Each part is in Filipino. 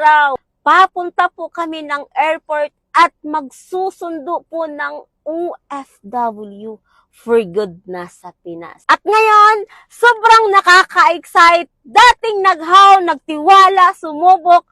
araw, papunta po kami ng airport at magsusundo po ng OFW for good na sa Pinas. At ngayon, sobrang nakaka-excite. Dating naghaw, nagtiwala, sumubok,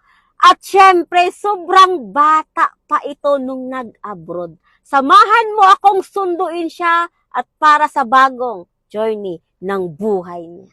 at syempre, sobrang bata pa ito nung nag-abroad. Samahan mo akong sunduin siya at para sa bagong journey ng buhay niya.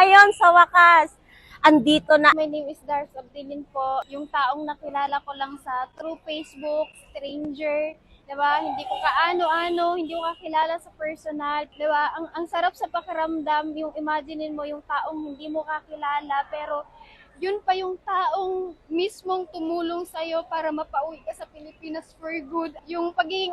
Ngayon sa wakas, andito na My name is Dars Abdilin po. Yung taong nakilala ko lang sa through Facebook, stranger, 'di ba? Hindi ko kaano-ano, hindi ko kakilala sa personal, 'di ba? Ang ang sarap sa pakiramdam yung imaginein mo yung taong hindi mo kakilala pero yun pa yung taong mismong tumulong sa'yo para mapauwi ka sa Pilipinas for good. Yung pagiging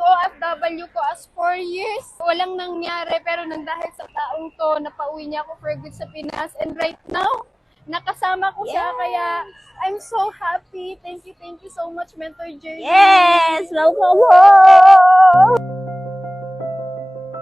OFW ko as 4 years, walang nangyari pero nang dahil sa taong to, napauwi niya ako for good sa Pinas. And right now, nakasama ko siya kaya I'm so happy. Thank you, thank you so much, Mentor Jerry. Yes! Welcome home!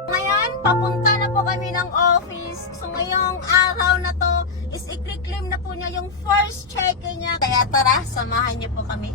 Ngayon, papunta na po kami ng office. So, ngayong araw na to is i-claim na po niya yung first check niya. Kaya tara, samahan niyo po kami.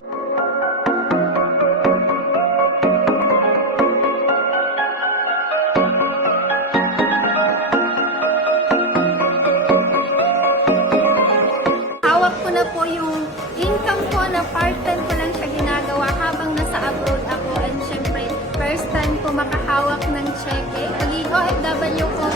Yung income ko na part-time ko lang siya ginagawa habang nasa abroad ako. And syempre, first time ko makahawak ng cheque. Pagiging OFW ko,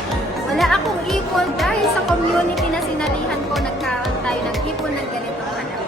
wala akong ipon dahil sa community na sinalihan ko, nagkaroon tayo ng ipon ng ganitong hanap.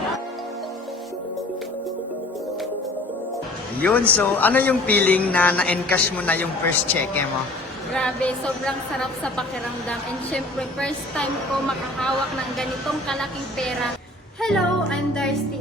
Yun, so ano yung feeling na na-encash mo na yung first check mo? Grabe, sobrang sarap sa pakiramdam. And syempre, first time ko makahawak ng ganitong kalaking pera.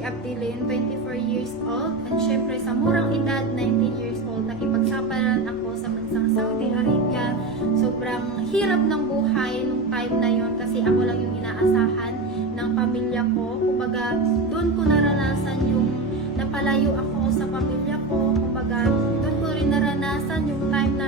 Abdilin, 24 years old. And syempre, sa murang edad, 19 years old, nakipagsapalan ako sa bansang Saudi Arabia. Sobrang hirap ng buhay nung time na yon kasi ako lang yung inaasahan ng pamilya ko. Kumbaga, doon ko naranasan yung napalayo ako sa pamilya ko. Kumbaga, doon ko rin naranasan yung time na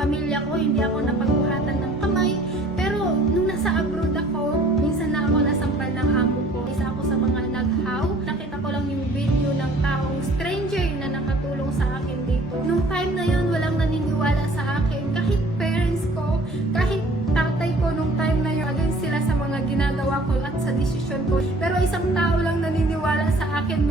pamilya ko, hindi ako napagbuhatan ng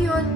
ngayon,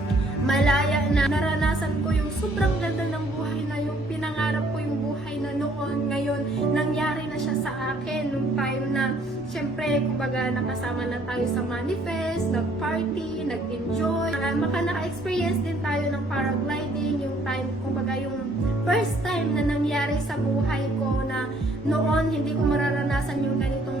malaya na naranasan ko yung sobrang ganda ng buhay na yung pinangarap ko yung buhay na noon. Ngayon, nangyari na siya sa akin nung time na syempre, kumbaga nakasama na tayo sa manifest, nag-party, nag-enjoy. Uh, maka naka-experience din tayo ng paragliding, yung time, kumbaga yung first time na nangyari sa buhay ko na noon hindi ko mararanasan yung ganitong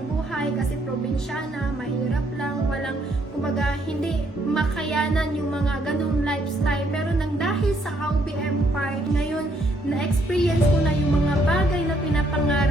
buhay kasi probinsyana, mahirap lang, walang, kumbaga, hindi makayanan yung mga ganung lifestyle. Pero nang dahil sa Audi Empire, ngayon, na-experience ko na yung mga bagay na pinapangarap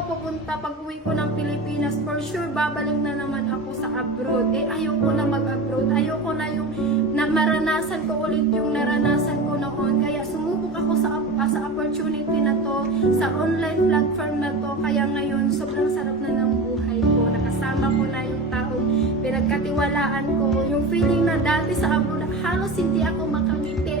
pupunta pag uwi ko ng Pilipinas, for sure babalik na naman ako sa abroad. Eh, ayoko na mag-abroad. Ayoko na yung na maranasan ko ulit yung naranasan ko noon. Kaya sumubok ako sa, ah, sa opportunity na to, sa online platform na to. Kaya ngayon, sobrang sarap na ng buhay ko. Nakasama ko na yung taong pinagkatiwalaan ko. Yung feeling na dati sa abroad, halos hindi ako makangiti.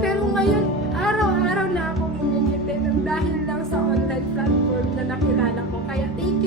Pero ngayon,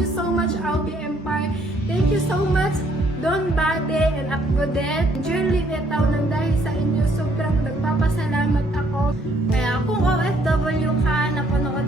you so much, Albi Empire. Thank you so much, Don Bade and Akgodet. Jerly Betaw nang dahil sa inyo, sobrang nagpapasalamat ako. Kaya kung OFW ka, napanood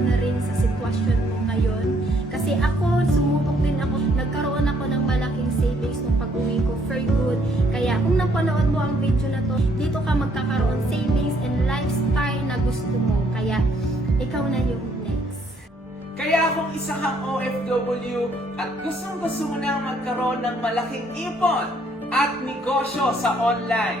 Kaya kung isa kang OFW at gustong gusto mo nang magkaroon ng malaking ipon at negosyo sa online,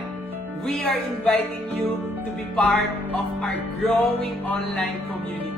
we are inviting you to be part of our growing online community.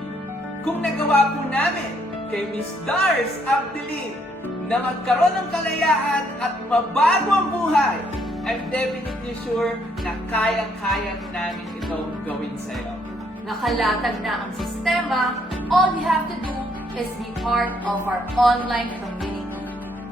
Kung nagawa po namin kay Miss Dars Abdelin na magkaroon ng kalayaan at mabago ang buhay, I'm definitely sure na kayang-kaya namin itong gawin sa'yo. Nakalatag na ang sistema, all you have to do is be part of our online community.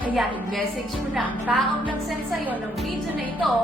Kaya i-message mo na ang taong nag-send sa'yo ng video na ito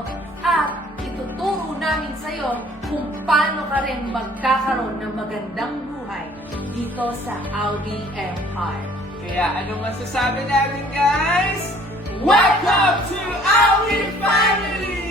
at ituturo namin sa'yo kung paano ka rin magkakaroon ng magandang buhay dito sa Audi Empire. Kaya ano masasabi namin guys? Welcome to our family!